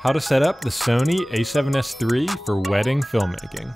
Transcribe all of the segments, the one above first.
How to set up the Sony a7S III for wedding filmmaking.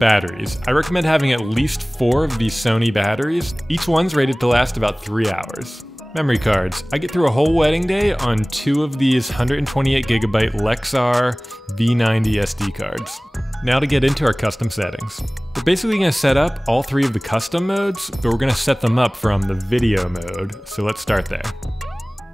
Batteries. I recommend having at least four of these Sony batteries. Each one's rated to last about three hours. Memory cards. I get through a whole wedding day on two of these 128GB Lexar V90 SD cards. Now to get into our custom settings. We're basically going to set up all three of the custom modes, but we're going to set them up from the video mode, so let's start there.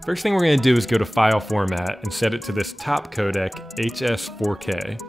First thing we're going to do is go to File Format and set it to this top codec HS4K.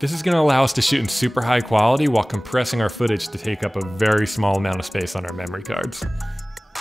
This is going to allow us to shoot in super high quality while compressing our footage to take up a very small amount of space on our memory cards.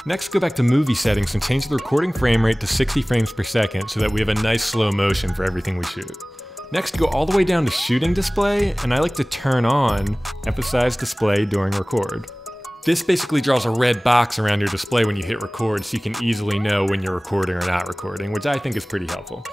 Next, go back to movie settings and change the recording frame rate to 60 frames per second so that we have a nice slow motion for everything we shoot. Next, go all the way down to shooting display, and I like to turn on emphasize display during record. This basically draws a red box around your display when you hit record so you can easily know when you're recording or not recording, which I think is pretty helpful.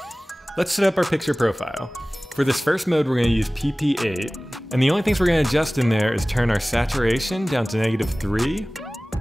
Let's set up our picture profile. For this first mode, we're going to use PP8, and the only things we're going to adjust in there is turn our saturation down to negative 3,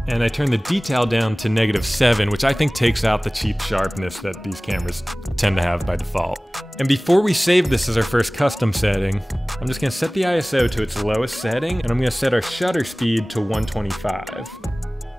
and I turn the detail down to negative 7, which I think takes out the cheap sharpness that these cameras tend to have by default. And before we save this as our first custom setting, I'm just going to set the ISO to its lowest setting, and I'm going to set our shutter speed to 125.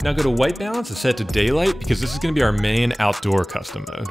Now go to white balance and set to daylight because this is going to be our main outdoor custom mode.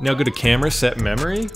Now go to camera set memory,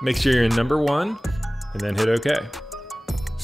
make sure you're in number one, and then hit OK.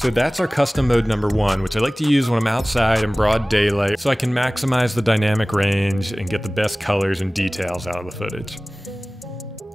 So that's our custom mode number one, which I like to use when I'm outside in broad daylight so I can maximize the dynamic range and get the best colors and details out of the footage.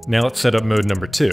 Now let's set up mode number two.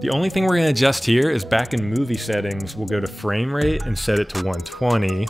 The only thing we're going to adjust here is back in movie settings, we'll go to frame rate and set it to 120.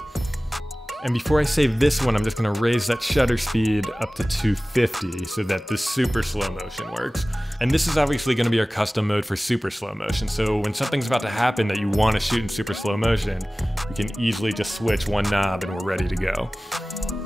And before I save this one, I'm just to raise that shutter speed up to 250 so that the super slow motion works. And this is obviously to be our custom mode for super slow motion. So when something's about to happen that you want to shoot in super slow motion, we can easily just switch one knob and we're ready to go.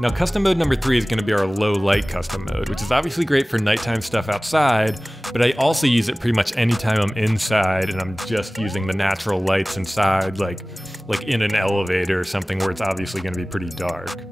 Now custom mode number three is gonna be our low light custom mode, which is obviously great for nighttime stuff outside, but I also use it pretty much anytime I'm inside and I'm just using the natural lights inside, like, like in an elevator or something where it's obviously gonna be pretty dark.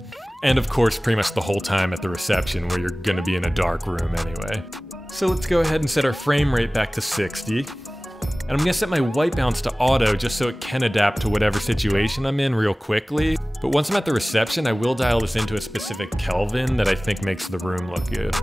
And of course, pretty much the whole time at the reception where you're gonna be in a dark room anyway. So let's go ahead and set our frame rate back to 60. And I'm gonna set my white balance to auto just so it can adapt to whatever situation I'm in real quickly. But once I'm at the reception, I will dial this into a specific Kelvin that I think makes the room look good.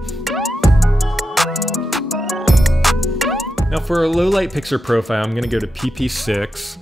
Now for a low light picture profile, I'm gonna go to PP6,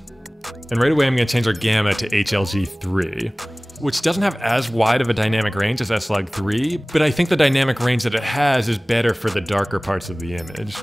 and right away I'm gonna change our gamma to HLG3, which doesn't have as wide of a dynamic range as S-Log3, but I think the dynamic range that it has is better for the darker parts of the image.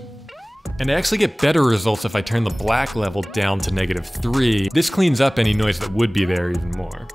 And I actually get better results if I turn the black level down to negative 3. This cleans up any noise that would be there even more.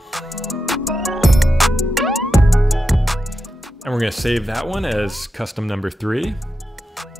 And we're gonna save that one as custom number 3.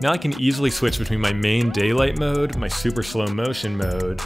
Now I can easily switch between my main daylight mode, my super slow motion mode,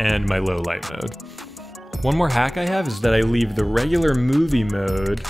and my low light mode. One more hack I have is that I leave the regular movie mode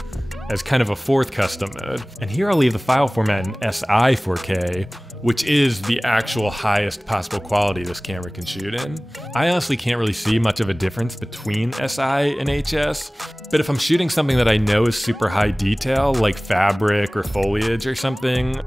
as kind of a fourth custom mode. And here I'll leave the file format in SI 4K, which is the actual highest possible quality this camera can shoot in. I honestly can't really see much of a difference between SI and HS, but if I'm shooting something that I know is super high detail, like fabric or foliage or something,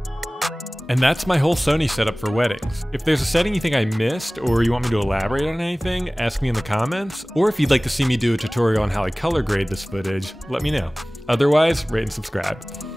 and that's my whole Sony setup for weddings. If there's a setting you think I missed or you want me to elaborate on anything, ask me in the comments. Or if you'd like to see me do a tutorial on how I color grade this footage, let me know. Otherwise, rate and subscribe.